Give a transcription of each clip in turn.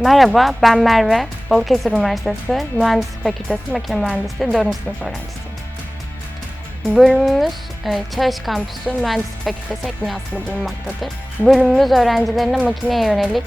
Merhaba, ben Merve. Balıkesir Üniversitesi Mühendislik Fakültesi Makine Mühendisliği 4. sınıf öğrencisiyim. Bölümümüz e, Çağış Kampüsü Mühendislik Fakültesi ek binasında bulunmaktadır. Bölümümüz öğrencilerine makineye yönelik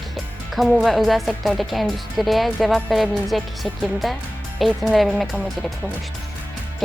kamu ve özel sektördeki endüstriye cevap verebilecek şekilde eğitim verebilmek amacıyla kurulmuştur.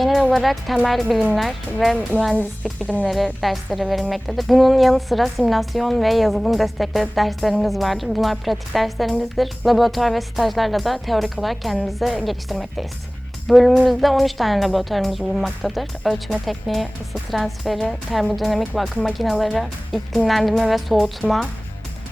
Genel olarak temel bilimler ve mühendislik bilimleri dersleri verilmektedir. Bunun yanı sıra simülasyon ve yazılım destekli derslerimiz vardır. Bunlar pratik derslerimizdir. Laboratuvar ve stajlarla da teorik olarak kendimizi geliştirmekteyiz. Bölümümüzde 13 tane laboratuvarımız bulunmaktadır. Ölçme tekniği, ısı transferi, termodinamik ve akım makineleri, iklimlendirme ve soğutma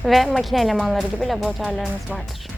ve makine elemanları gibi laboratuvarlarımız vardır.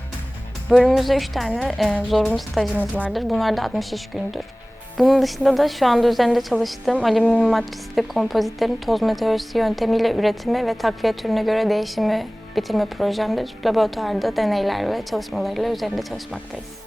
Bölümümüzde 3 tane e, zorunlu stajımız vardır. Bunlar da 60 iş gündür. Bunun dışında da şu anda üzerinde çalıştığım alüminyum matrisli kompozitlerin toz meteorolojisi yöntemiyle üretimi ve takviye türüne göre değişimi bitirme projemdir. Laboratuvarda deneyler ve çalışmalarıyla üzerinde çalışmaktayız.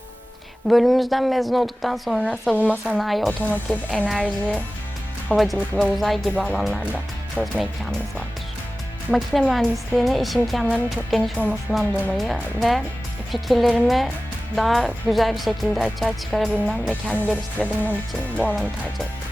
Bölümümüzden mezun olduktan sonra savunma sanayi, otomotiv, enerji, havacılık ve uzay gibi alanlarda çalışma imkanımız vardır. Makine mühendisliğine iş imkanlarının çok geniş olmasından dolayı ve fikirlerimi daha güzel bir şekilde açığa çıkarabilmem ve kendimi geliştirebilmem için bu alanı tercih ettim.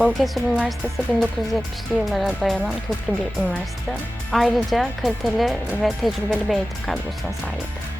Balıkesir Üniversitesi 1970'li yıllara dayanan köklü bir üniversite. Ayrıca kaliteli ve tecrübeli bir eğitim kadrosuna sahip.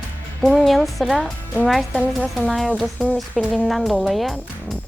Bunun yanı sıra üniversitemiz ve sanayi odasının işbirliğinden dolayı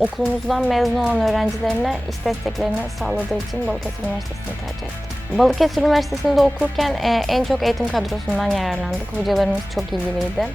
okulumuzdan mezun olan öğrencilerine iş desteklerini sağladığı için Balıkesir Üniversitesi'ni tercih ettim. Balıkesir Üniversitesi'nde okurken e, en çok eğitim kadrosundan yararlandık. Hocalarımız çok ilgiliydi.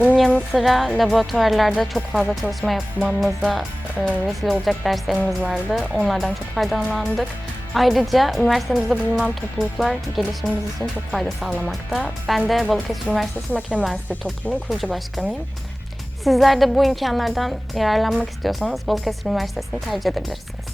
Bunun yanı sıra laboratuvarlarda çok fazla çalışma yapmamıza e, vesile olacak derslerimiz vardı. Onlardan çok faydalandık. Ayrıca üniversitemizde bulunan topluluklar gelişimimiz için çok fayda sağlamakta. Ben de Balıkesir Üniversitesi Makine Mühendisliği Topluluğu'nun kurucu başkanıyım. Sizler de bu imkanlardan yararlanmak istiyorsanız Balıkesir Üniversitesi'ni tercih edebilirsiniz.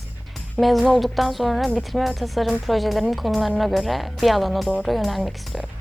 Mezun olduktan sonra bitirme ve tasarım projelerinin konularına göre bir alana doğru yönelmek istiyorum.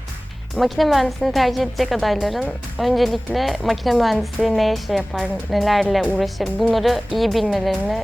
Makine mühendisliğini tercih edecek adayların öncelikle makine mühendisliği ne işle yapar, nelerle uğraşır bunları iyi bilmelerini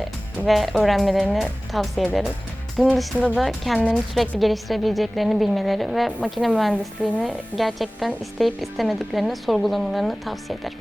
ve öğrenmelerini tavsiye ederim. Bunun dışında da kendilerini sürekli geliştirebileceklerini bilmeleri ve makine mühendisliğini gerçekten isteyip istemediklerini sorgulamalarını tavsiye ederim.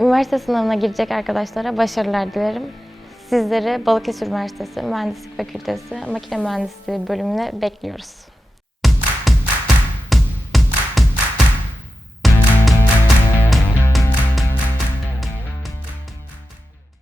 Üniversite sınavına girecek arkadaşlara başarılar dilerim. Sizleri Balıkesir Üniversitesi Mühendislik Fakültesi Makine Mühendisliği bölümüne bekliyoruz.